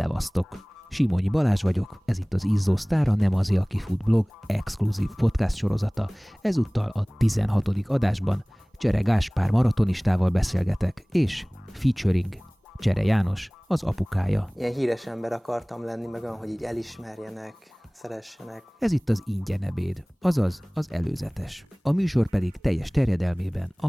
Szevasztok! Simonyi Balázs vagyok, ez itt az Izzó Sztára, nem az, aki fut blog, exkluzív podcast sorozata. Ezúttal a 16. adásban Csere Gáspár maratonistával beszélgetek, és featuring Csere János, az apukája. Ilyen híres ember akartam lenni, meg olyan, hogy így elismerjenek, szeressenek. Ez itt az ingyen ebéd, azaz az előzetes. A műsor pedig teljes terjedelmében a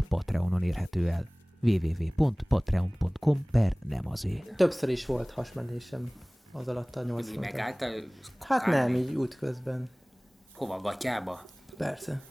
Patreonon érhető el www.patreon.com per nem azé. Többször is volt hasmenésem az alatt a 80 Így megálltál? Hát nem, így útközben. Hova, gatyába? Persze.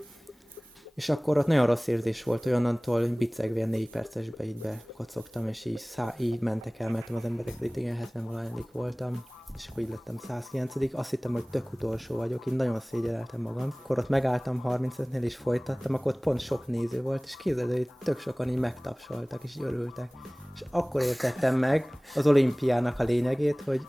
És akkor ott nagyon rossz érzés volt, olyannantól bicegve négy percesbe így bekocogtam, és így, szá, így mentek el, mert az emberek itt igen 70 valahányadik voltam, és akkor így lettem 109 Azt hittem, hogy tök utolsó vagyok, így nagyon szégyeleltem magam. Akkor ott megálltam 35-nél, és folytattam, akkor ott pont sok néző volt, és képzeld, hogy tök sokan így megtapsoltak, és így örültek. És akkor értettem meg az olimpiának a lényegét, hogy,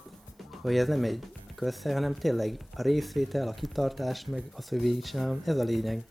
hogy ez nem egy közhely, hanem tényleg a részvétel, a kitartás, meg az, hogy végigcsinálom, ez a lényeg.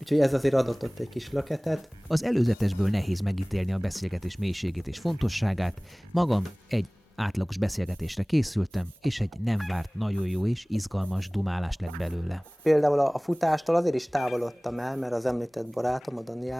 Úgyhogy ez azért adott ott egy kis löketet. Az előzetesből nehéz megítélni a beszélgetés mélységét és fontosságát. Magam egy átlagos beszélgetésre készültem, és egy nem várt nagyon jó és izgalmas dumálás lett belőle. Például a, futástól azért is távolodtam el, mert az említett barátom a Dani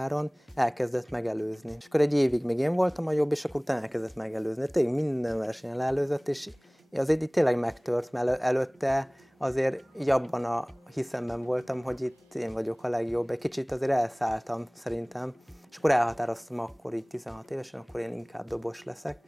elkezdett megelőzni. És akkor egy évig még én voltam a jobb, és akkor utána elkezdett megelőzni. Tényleg minden versenyen leelőzött, és azért így tényleg megtört, mert előtte azért így abban a hiszemben voltam, hogy itt én vagyok a legjobb. Egy kicsit azért elszálltam szerintem, és akkor elhatároztam akkor így 16 évesen, akkor én inkább dobos leszek.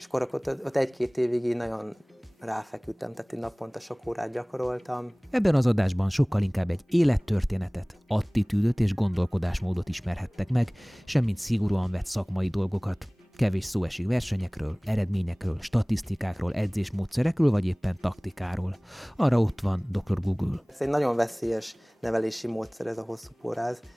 És akkor ott, ott egy-két évig így nagyon ráfeküdtem, tehát én naponta sok órát gyakoroltam. Ebben az adásban sokkal inkább egy élettörténetet, attitűdöt és gondolkodásmódot ismerhettek meg, semmint szigorúan vett szakmai dolgokat. Kevés szó esik versenyekről, eredményekről, statisztikákról, edzésmódszerekről, vagy éppen taktikáról. Arra ott van Dr. Google. Ez egy nagyon veszélyes nevelési módszer ez a hosszú poráz.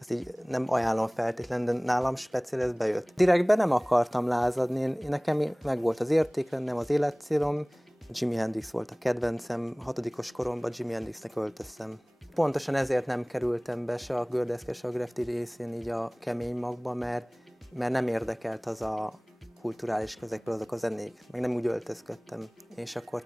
Ezt így nem ajánlom feltétlenül, de nálam speciál ez bejött. Direktben nem akartam lázadni, én, nekem meg volt az értékrendem, az életcélom, Jimi Hendrix volt a kedvencem, hatodikos koromban Jimi Hendrixnek öltöztem. Pontosan ezért nem kerültem be se a gördeszke, se a grafti részén így a kemény magba, mert mert nem érdekelt az a kulturális közegből azok a zenék, meg nem úgy öltözködtem. És akkor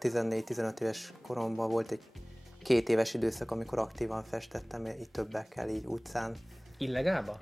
14-15 éves koromban volt egy két éves időszak, amikor aktívan festettem, így többekkel, így utcán. Illegálba?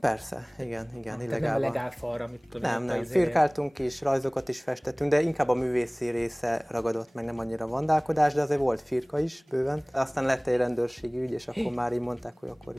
Persze, igen, igen, hát illegálba. Nem legál falra, mit tudom. Nem, nem, izé- firkáltunk is, rajzokat is festettünk, de inkább a művészi része ragadott meg, nem annyira vandálkodás, de azért volt firka is bőven. Aztán lett egy rendőrségi ügy, és akkor már így mondták, hogy akkor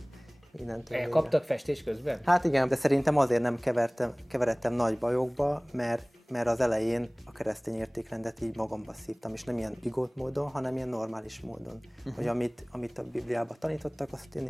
innentől Elkaptak festés közben? Hát igen, de szerintem azért nem kevertem, keveredtem nagy bajokba, mert mert az elején a keresztény értékrendet így magamba szívtam, és nem ilyen bigót módon, hanem ilyen normális módon. Uh-huh. Hogy amit, amit a Bibliában tanítottak, azt én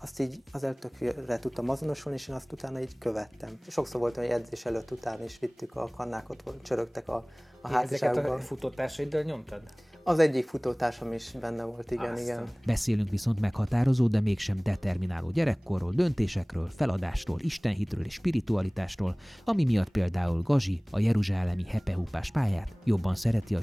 azt így az tökre tudtam azonosulni, és én azt utána így követtem. Sokszor volt hogy edzés előtt után is vittük a kannákat, csörögtek a, a hátizságban. Ezeket a futótársaiddal nyomtad? Az egyik futótársam is benne volt, igen, Aztán. igen. Beszélünk viszont meghatározó, de mégsem determináló gyerekkorról, döntésekről, feladásról, istenhitről és spiritualitásról, ami miatt például Gazi a jeruzsálemi hepehúpás pályát jobban szereti a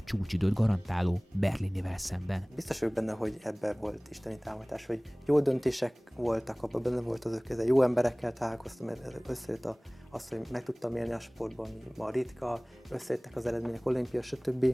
csúcsidőt garantáló Berlinivel szemben. Biztos vagyok benne, hogy ebbe volt isteni támogatás, hogy jó döntések voltak, abban benne volt az ökeze, jó emberekkel találkoztam, összejött a, az, hogy meg tudtam élni a sportban, ami ma ritka, összejöttek az eredmények, olimpia, stb.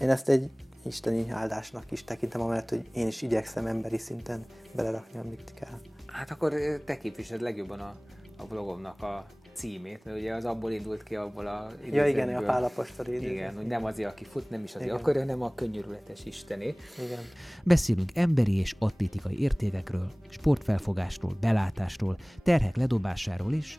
Én ezt egy isteni áldásnak is tekintem, amellett, hogy én is igyekszem emberi szinten belerakni, amit kell. Hát akkor te képviseled legjobban a, a blogomnak a címét, mert ugye az abból indult ki, abból a Ja igen, a pálapostari Igen, hogy nem azért, aki fut, nem is azért igen. akarja, hanem a könnyörületes Istené. Igen. Beszélünk emberi és atlétikai értékekről, sportfelfogásról, belátásról, terhek ledobásáról és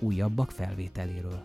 újabbak felvételéről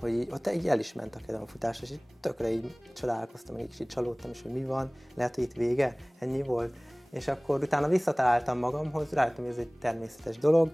hogy így, ott így el is ment a kedvem a futás, és így tökre így csodálkoztam, meg így csalódtam is, hogy mi van, lehet, hogy itt vége, ennyi volt. És akkor utána visszataláltam magamhoz, rájöttem, hogy ez egy természetes dolog,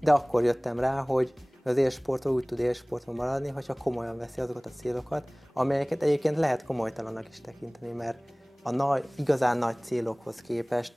de akkor jöttem rá, hogy az élsportról úgy tud élsportban maradni, hogyha komolyan veszi azokat a célokat, amelyeket egyébként lehet komolytalannak is tekinteni, mert a nagy, igazán nagy célokhoz képest,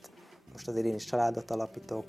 most azért én is családot alapítok,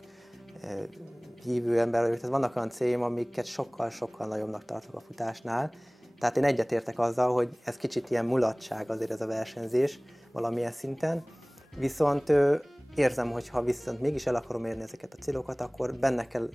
hívő ember vagyok, tehát vannak olyan céljaim, amiket sokkal-sokkal nagyobbnak tartok a futásnál. Tehát én egyetértek azzal, hogy ez kicsit ilyen mulatság azért ez a versenyzés valamilyen szinten, viszont érzem, hogy ha viszont mégis el akarom érni ezeket a célokat, akkor benne kell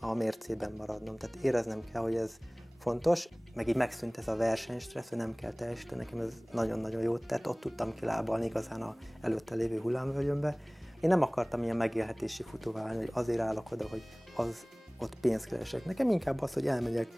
a mércében maradnom. Tehát éreznem kell, hogy ez fontos, meg így megszűnt ez a versenystressz, hogy nem kell teljesíteni, nekem ez nagyon-nagyon jót tett, ott tudtam kilábalni igazán a előtte lévő hullámvölgyönbe. Én nem akartam ilyen megélhetési futó válni, hogy azért állok oda, hogy az ott pénzt keresek. Nekem inkább az, hogy elmegyek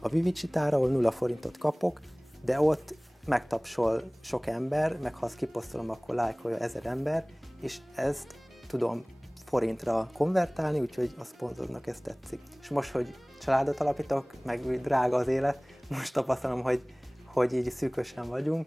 a Vivicsitára, ahol nulla forintot kapok, de ott megtapsol sok ember, meg ha azt kiposztolom, akkor lájkolja ezer ember, és ezt tudom forintra konvertálni, úgyhogy a szponzornak ez tetszik. És most, hogy családot alapítok, meg drága az élet, most tapasztalom, hogy, hogy így szűkösen vagyunk,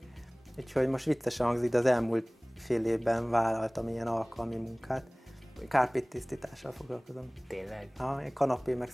úgyhogy most viccesen hangzik, de az elmúlt fél évben vállaltam ilyen alkalmi munkát. Kárpét tisztítással foglalkozom. Tényleg? Ha, kanapé meg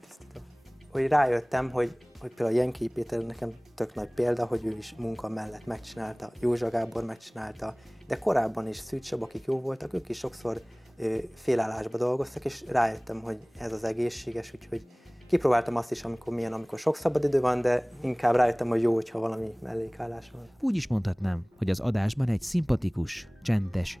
tisztítom. Hogy rájöttem, hogy, hogy például Jenki Péter nekem tök nagy példa, hogy ő is munka mellett megcsinálta, Józsa Gábor megcsinálta, de korábban is Szűcsab, akik jó voltak, ők is sokszor ö, félállásba dolgoztak, és rájöttem, hogy ez az egészséges, úgyhogy Kipróbáltam azt is, amikor milyen, amikor sok szabadidő van, de inkább rájöttem, hogy jó, hogyha valami mellékállás van. Úgy is mondhatnám, hogy az adásban egy szimpatikus, csendes,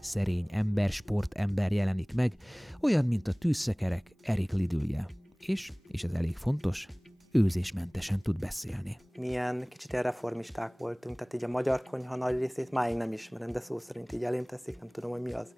szerény ember, sportember jelenik meg, olyan, mint a tűzszekerek Erik Lidülje. És, és ez elég fontos, őzésmentesen tud beszélni. Milyen kicsit ilyen reformisták voltunk, tehát így a magyar konyha nagy részét máig nem ismerem, de szó szerint így elém teszik, nem tudom, hogy mi az.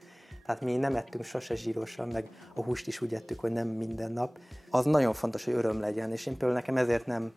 Tehát mi nem ettünk sose zsírosan, meg a húst is úgy ettük, hogy nem minden nap. Az nagyon fontos, hogy öröm legyen, és én például nekem ezért nem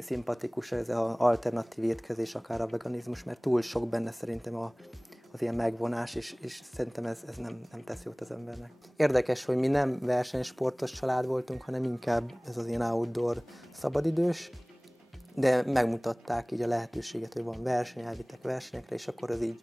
szimpatikus ez az alternatív étkezés, akár a veganizmus, mert túl sok benne szerintem a, az ilyen megvonás, és, és szerintem ez, ez nem, nem tesz jót az embernek. Érdekes, hogy mi nem versenysportos család voltunk, hanem inkább ez az ilyen outdoor szabadidős, de megmutatták így a lehetőséget, hogy van verseny, elvittek versenyekre, és akkor az így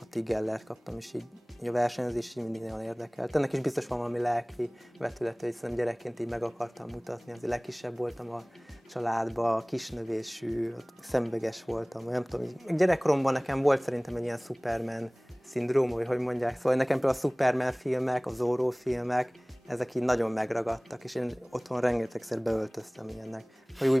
a Tigellert kaptam, és így, a versenyezés így mindig nagyon érdekelt. Ennek is biztos van valami lelki vetület, hogy szerintem gyerekként így meg akartam mutatni, azért legkisebb voltam a családban, kisnövésű, szembeges voltam, nem tudom, így gyerekkoromban nekem volt szerintem egy ilyen Superman szindróma, vagy hogy mondják, szóval nekem például a Superman filmek, a Zorro filmek, ezek így nagyon megragadtak, és én otthon rengetegszer beöltöztem ilyennek. Hogy úgy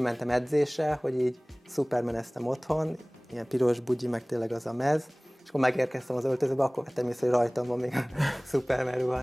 mentem edzésre, hogy így Superman eztem otthon, ilyen piros bugyi, meg tényleg az a mez, és akkor megérkeztem az öltözőbe, akkor vettem észre, hogy rajtam van még a Superman ruha.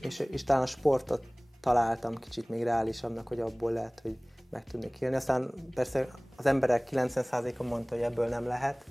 És, és talán a sportot találtam kicsit még reálisabbnak, hogy abból lehet, hogy meg tudnék élni. Aztán persze az emberek 90%-a mondta, hogy ebből nem lehet,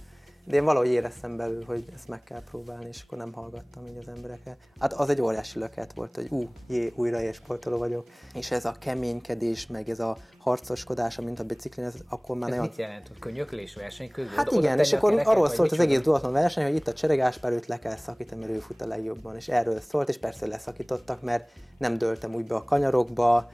de én valahogy éreztem belül, hogy ezt meg kell próbálni, és akkor nem hallgattam így az emberekre. Hát az egy óriási löket volt, hogy ú, jé, újra sportoló vagyok. És ez a keménykedés, meg ez a harcoskodás, mint a biciklin, ez akkor már ez nagyon... mit jelent, hogy könyöklés verseny közben? Hát igen, és akkor arról szólt az egész duatlon verseny, hogy itt a Cseregáspár őt le kell szakítani, mert ő fut a legjobban, és erről szólt, és persze leszakítottak, mert nem döltem úgy be a kanyarokba,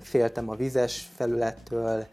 féltem a vizes felülettől,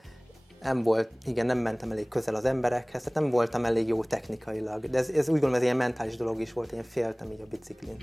nem volt, igen, nem mentem elég közel az emberekhez, tehát nem voltam elég jó technikailag. De ez, ez úgy gondolom, ez ilyen mentális dolog is volt, én féltem így a biciklin.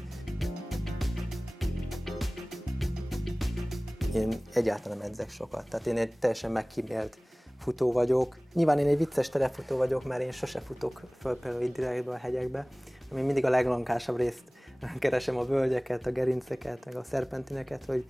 Én egyáltalán nem edzek sokat, tehát én egy teljesen megkímélt futó vagyok. Nyilván én egy vicces terefutó vagyok, mert én sose futok föl például itt direktbe a hegyekbe, ami mindig a leglankásabb részt keresem a völgyeket, a gerinceket, meg a szerpentineket, hogy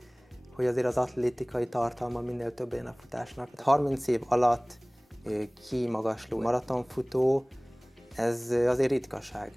hogy azért az atlétikai tartalma minél több legyen a futásnak. 30 év alatt kimagasló maratonfutó, ez azért ritkaság.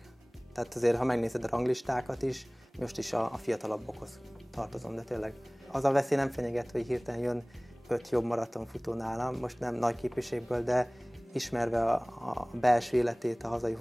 Tehát azért, ha megnézed a ranglistákat is, most is a, a fiatalabbokhoz tartozom, de tényleg az a veszély nem fenyeget, hogy hirtelen jön öt jobb maratonfutó nálam, most nem nagy képviségből, de ismerve a, a belső életét a hazai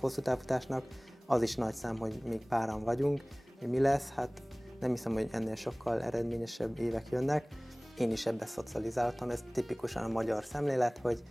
hosszú távfutásnak, az is nagy szám, hogy még páran vagyunk. Mi lesz? Hát nem hiszem, hogy ennél sokkal eredményesebb évek jönnek. Én is ebbe szocializáltam, ez tipikusan a magyar szemlélet, hogy,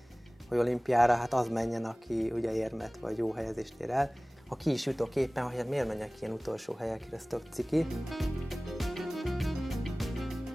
hogy olimpiára hát az menjen, aki ugye érmet vagy jó helyezést ér el. Ha ki is jutok éppen, hogy hát miért menjek ilyen utolsó helyekre, ez tök ciki.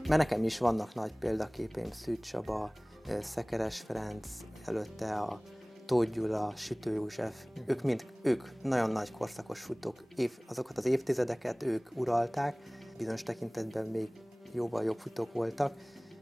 Mert nekem is vannak nagy példaképém, Szűcs Csaba, Szekeres Ferenc, előtte a Tóth Gyula, Sütő József, ők mind, ők nagyon nagy korszakos futók, év, azokat az évtizedeket ők uralták, bizonyos tekintetben még jóval jobb futók voltak,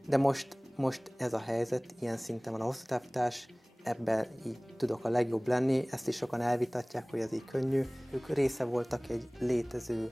de most, most ez a helyzet, ilyen szinten van a hosszú távfutás, ebben így tudok a legjobb lenni, ezt is sokan elvitatják, hogy ez így könnyű. Ők része voltak egy létező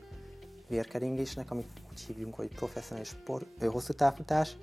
vérkeringésnek, amit úgy hívjunk, hogy professzionális sport, hosszú távfutás.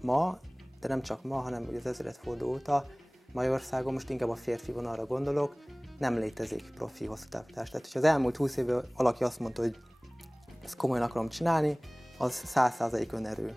Ma, de nem csak ma, hanem az ezredforduló óta Magyarországon, most inkább a férfi vonalra gondolok, nem létezik profi hosszú távfutás. Tehát, hogyha az elmúlt 20 évben valaki azt mondta, hogy ezt komolyan akarom csinálni, az 100% önerő.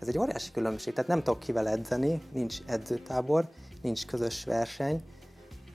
Ez egy óriási különbség, tehát nem tudok kivel edzeni, nincs edzőtábor, nincs közös verseny,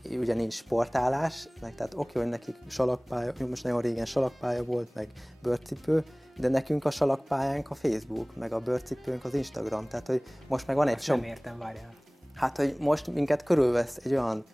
ugye nincs sportálás, meg tehát oké, hogy nekik salakpálya, most nagyon régen salakpálya volt, meg bőrcipő, de nekünk a salakpályánk a Facebook, meg a bőrcipőnk az Instagram, tehát hogy most meg van egy Sem értem, várjál. Hát, hogy most minket körülvesz egy olyan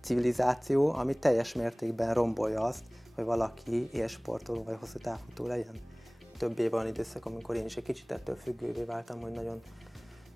civilizáció, ami teljes mértékben rombolja azt, hogy valaki élsportoló vagy hosszú távfutó legyen. Több év van időszak, amikor én is egy kicsit ettől függővé váltam, hogy nagyon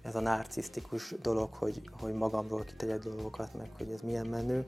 ez a narcisztikus dolog, hogy, hogy magamról kitegyek dolgokat, meg hogy ez milyen menő,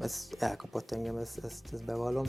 ez elkapott engem, ezt, ezt, ezt bevallom.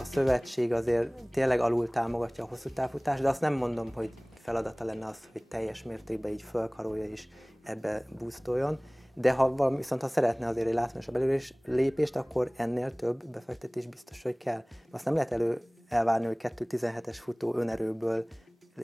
A szövetség azért tényleg alul támogatja a hosszú távfutást, de azt nem mondom, hogy feladata lenne az, hogy teljes mértékben így fölkarolja és ebbe boostoljon, de ha valami, viszont ha szeretne azért egy látványosabb előrés lépést, akkor ennél több befektetés biztos, hogy kell. Azt nem lehet elő elvárni, hogy 2.17-es futó önerőből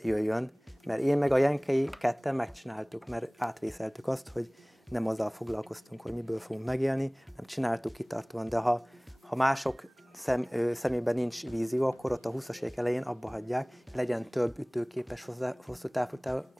jöjjön, mert én meg a Jenkei ketten megcsináltuk, mert átvészeltük azt, hogy nem azzal foglalkoztunk, hogy miből fogunk megélni, nem csináltuk kitartóan, de ha, ha mások szem, ö, szemében nincs vízió, akkor ott a 20-as évek elején abba hagyják, legyen több ütőképes hosszú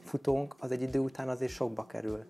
futónk, az egy idő után azért sokba kerül.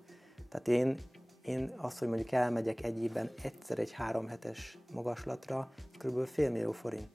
Tehát én, én azt, hogy mondjuk elmegyek egy évben egyszer egy három hetes magaslatra, kb. fél millió forint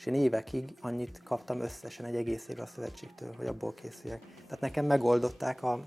és én évekig annyit kaptam összesen egy egész évre a szövetségtől, hogy abból készüljek. Tehát nekem megoldották a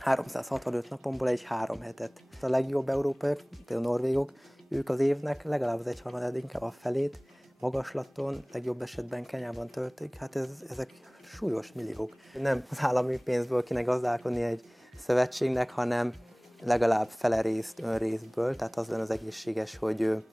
365 napomból egy három hetet. A legjobb európaiak, például a norvégok, ők az évnek legalább az egyharmadát, inkább a felét magaslaton, legjobb esetben Kenyában töltik. Hát ez, ezek súlyos milliók. Nem az állami pénzből kéne gazdálkodni egy szövetségnek, hanem legalább fele részt önrészből, tehát az lenne az egészséges, hogy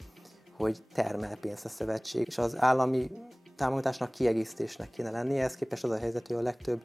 hogy termel pénzt a szövetség, és az állami támogatásnak kiegészítésnek kéne lennie. Ehhez képest az a helyzet, hogy a legtöbb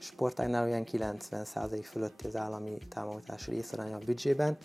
sportágnál olyan 90% fölötti az állami támogatás részaránya a büdzsében,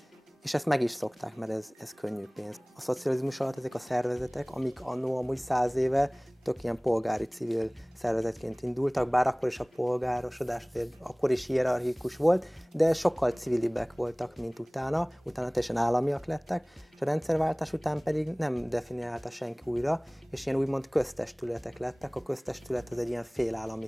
és ezt meg is szokták, mert ez, ez könnyű pénz. A szocializmus alatt ezek a szervezetek, amik annó amúgy száz éve tök ilyen polgári civil szervezetként indultak, bár akkor is a polgárosodás akkor is hierarchikus volt, de sokkal civilibbek voltak, mint utána, utána teljesen államiak lettek, és a rendszerváltás után pedig nem definiálta senki újra, és ilyen úgymond köztestületek lettek. A köztestület az egy ilyen félállami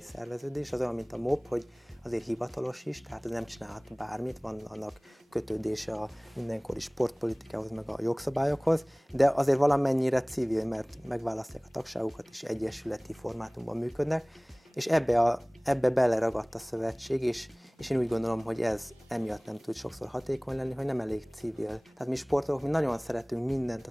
szerveződés, az olyan, mint a MOP, hogy azért hivatalos is, tehát ez nem csinálhat bármit, van annak kötődése a mindenkori sportpolitikához, meg a jogszabályokhoz, de azért valamennyire civil, mert megválasztják a tagságukat is, egyesületi formátumban működnek, és ebbe, a, ebbe beleragadt a szövetség, és, és én úgy gondolom, hogy ez emiatt nem tud sokszor hatékony lenni, hogy nem elég civil. Tehát mi sportolók mi nagyon szeretünk mindent a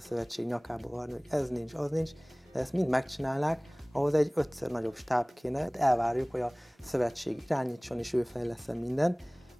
szövetség nyakába varni, hogy ez nincs, az nincs, de ezt mind megcsinálnák, ahhoz egy ötször nagyobb stáb kéne, hát elvárjuk, hogy a szövetség irányítson és ő fejleszem minden,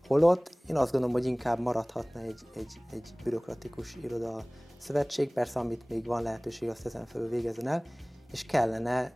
holott én azt gondolom, hogy inkább maradhatna egy, egy, egy bürokratikus iroda szövetség, persze amit még van lehetőség, azt ezen felül végezzen el, és kellene,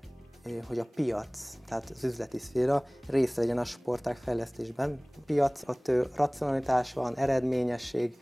hogy a piac, tehát az üzleti szféra részt vegyen a sporták fejlesztésben. A piac, ott racionalitás van, eredményesség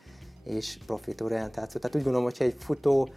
és profitorientáció. Tehát úgy gondolom, hogyha egy futó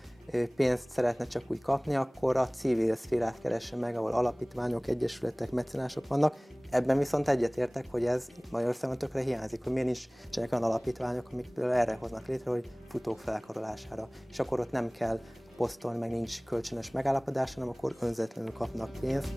pénzt szeretne csak úgy kapni, akkor a civil szférát keresse meg, ahol alapítványok, egyesületek, mecenások vannak. Ebben viszont egyetértek, hogy ez Magyarországon tökre hiányzik, hogy miért is olyan alapítványok, amik például erre hoznak létre, hogy futók felkarolására. És akkor ott nem kell posztolni, meg nincs kölcsönös megállapodás, hanem akkor önzetlenül kapnak pénzt.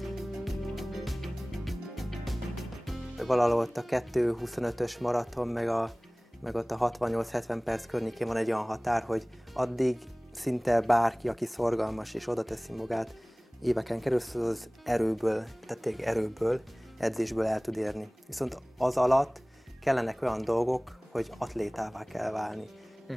Valahol ott a 2.25-ös maraton, meg, a, meg ott a 68-70 perc környékén van egy olyan határ, hogy addig szinte bárki, aki szorgalmas és oda teszi magát, éveken keresztül az erőből, tehát tényleg erőből, edzésből el tud érni. Viszont az alatt kellenek olyan dolgok, hogy atlétává kell válni.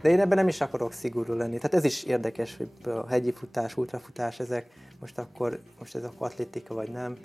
De én ebben nem is akarok szigorú lenni. Tehát ez is érdekes, hogy a hegyi futás, ultrafutás, ezek most akkor, most ez akkor atlétika vagy nem.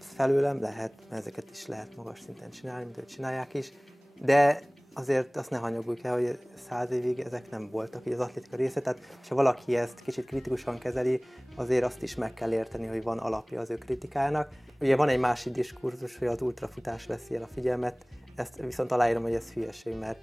Felőlem lehet, mert ezeket is lehet magas szinten csinálni, mint csinálják is. De azért azt ne hanyaguljuk el, hogy száz évig ezek nem voltak így az atlétika része, tehát ha valaki ezt kicsit kritikusan kezeli, azért azt is meg kell érteni, hogy van alapja az ő kritikának. Ugye van egy másik diskurzus, hogy az ultrafutás veszi el a figyelmet, ezt viszont aláírom, hogy ez hülyeség, mert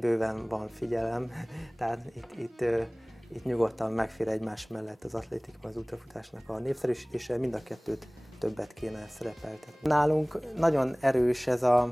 bőven van figyelem, tehát itt, itt, itt nyugodtan megfér egymás mellett az atlétika, az ultrafutásnak a népszerűsítése, mind a kettőt többet kéne szerepeltetni. Nálunk nagyon erős ez a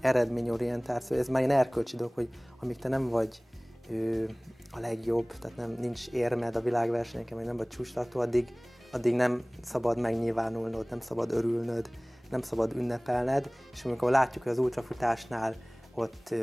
eredményorientáció, ez már egy erkölcsi dolog, hogy amíg te nem vagy ő, a legjobb, tehát nem, nincs érmed a világversenyeken, vagy nem vagy csúcstartó, addig, addig nem szabad megnyilvánulnod, nem szabad örülnöd, nem szabad ünnepelned, és amikor látjuk, hogy az ultrafutásnál ott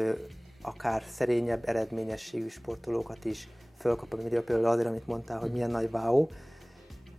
akár szerényebb eredményességű sportolókat is fölkap a média, például azért, amit mondtál, hogy milyen nagy wow,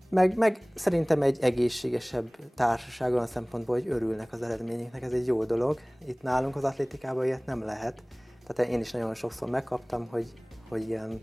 meg, meg szerintem egy egészségesebb társaság olyan szempontból, hogy örülnek az eredményeknek, ez egy jó dolog. Itt nálunk az atlétikában ilyet nem lehet. Tehát én is nagyon sokszor megkaptam, hogy, hogy ilyen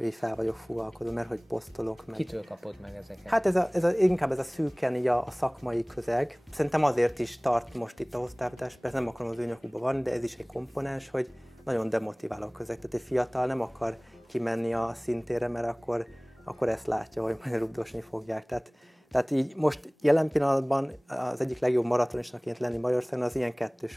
hogy így fel vagyok fúvalkodó, mert hogy posztolok meg. Kitől kapod meg ezeket? Hát ez a, ez a, inkább ez a szűken így a, a, szakmai közeg. Szerintem azért is tart most itt a hoztávítás, persze nem akarom az ő nyakukba van, de ez is egy komponens, hogy nagyon demotiváló a közeg. Tehát egy fiatal nem akar kimenni a szintére, mert akkor akkor ezt látja, hogy majd rugdosni fogják. Tehát, tehát így most jelen pillanatban az egyik legjobb maratonisnaként lenni Magyarországon az ilyen kettős,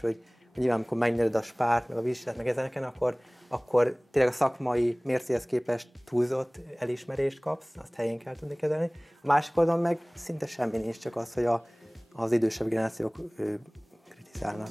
hogy, nyilván amikor megnyered a spárt, meg a vizsgát, meg ezeken, akkor, akkor tényleg a szakmai mércéhez képest túlzott elismerést kapsz, azt helyén kell tudni kezelni. A másik oldalon meg szinte semmi nincs, csak az, hogy a, az idősebb generációk ő, kritizálnak.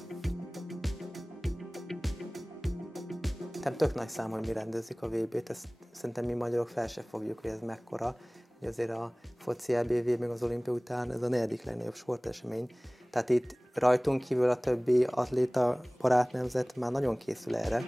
Szerintem tök nagy szám, hogy mi rendezik a VB-t, ezt szerintem mi magyarok fel se fogjuk, hogy ez mekkora. Hogy azért a foci EBV még az olimpia után ez a negyedik legnagyobb sportesemény. Tehát itt rajtunk kívül a többi atléta barátnemzet már nagyon készül erre.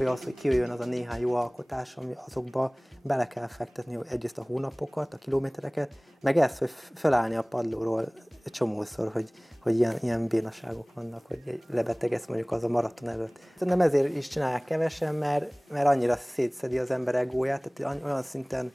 Hogy az, hogy kijöjjön az a néhány jó alkotás, ami azokba bele kell fektetni egyrészt a hónapokat, a kilométereket, meg ezt, hogy felállni a padlóról egy csomószor, hogy, hogy ilyen, ilyen bénaságok vannak, hogy lebetegesz mondjuk az a maraton előtt. Nem ezért is csinálják kevesen, mert, mert annyira szétszedi az ember egóját, tehát olyan szinten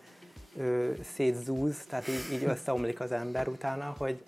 ö, szétzúz, tehát így, így összeomlik az ember utána, hogy,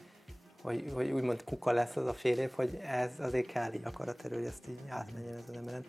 hogy, hogy úgymond kuka lesz az a fél év, hogy ez azért kell így akaraterő, hogy ezt így átmenjen ez az emberen.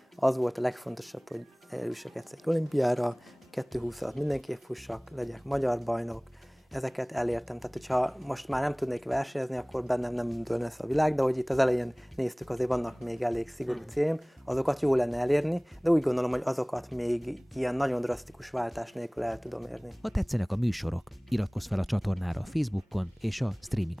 Az volt a legfontosabb, hogy eljussak egyszer egy olimpiára, 220 alatt mindenképp fussak, legyek magyar bajnok, ezeket elértem. Tehát, hogyha most már nem tudnék versenyezni, akkor bennem nem dőlne ez a világ, de hogy itt az elején néztük, azért vannak még elég szigorú hmm. célm, azokat jó lenne elérni, de úgy gondolom, hogy azokat még ilyen nagyon drasztikus váltás nélkül el tudom érni. Ha tetszenek a műsorok, iratkozz fel a csatornára a Facebookon és a streaming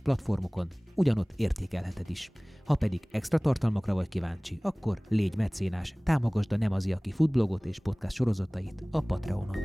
platformokon, ugyanott értékelheted is. Ha pedig extra tartalmakra vagy kíváncsi, akkor légy mecénás, támogasd a Nem az, aki futblogot és podcast sorozatait a Patreonon.